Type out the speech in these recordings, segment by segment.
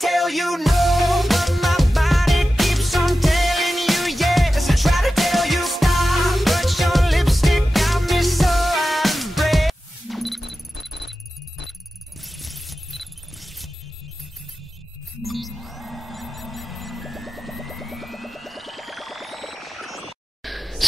tell you no, but my body keeps on telling you yes. I try to tell you stop, but your lipstick got me so out of breath.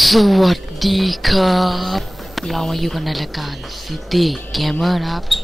สวัสดีครับ เรามาอยู่กันในรายการ City Gamer นะครับ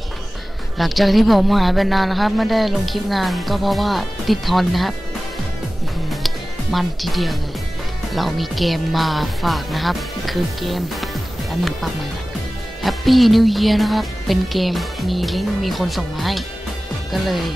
หลังจากที่ผมหายไปนานนะครับ ไม่ได้ลงคลิปงานก็เพราะว่าติดทอนนะครับ มันทีเดียวเลย เรามีเกมมาฝากนะครับ คือเกมอันหนึ่งปักมัน Happy New Year นะครับ เป็นเกมมีลิงก์มีคนส่งมาให้ ก็เลย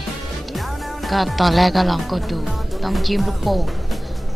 ก็ตอนแรกก็ลองกดดู ต้องจิ้มลูกโป่ง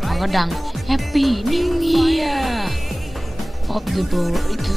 มันก็ดัง Happy New Year of the b o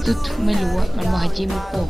ทุกๆไม่รู้อะมันบอกให้จิ้มลูกโป่ง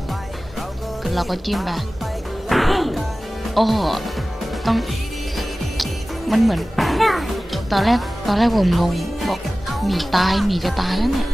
เราก็จิ้มไป โอ้โหต้อง มันเหมือน ตอนแรก ตอนแรกผมงงบอกหมีตายหมีจะตายแล้วเนี่ย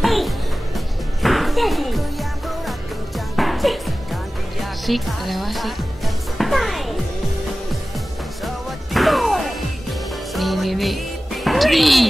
ซิกอะไรวะซิกนี่นี่นี่ three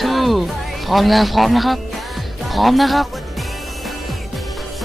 two พร้อมแล้วพร้อมนะครับ พร้อมนะครับ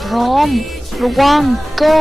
พร้อม ระวัง go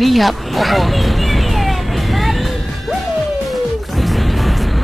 นี่ครับ โอ้โห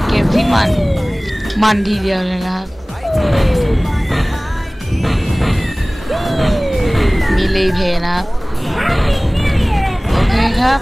เกมที่มัน มันทีเดียวเลยนะครับ มีรีเพย์นะครับ โอเคครับ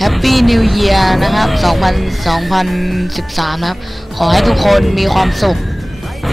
Happy New Year นะครับ 2000 2013 นะครับ ขอให้ทุกคนมีความสุข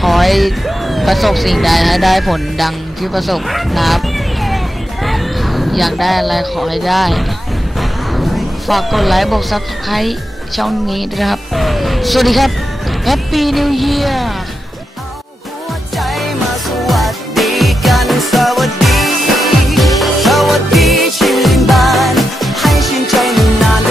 ขอให้ประสบสิ่งใดให้ได้ผลดังที่ประสบนะครับ อยากได้อะไรขอให้ได้ ฝากกดไลค์บอกซับสไครต์ช่องนี้ด้วยนะครับ สวัสดีครับ Happy New Year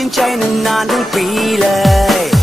ชื่นใจนานๆทั้งปีเลย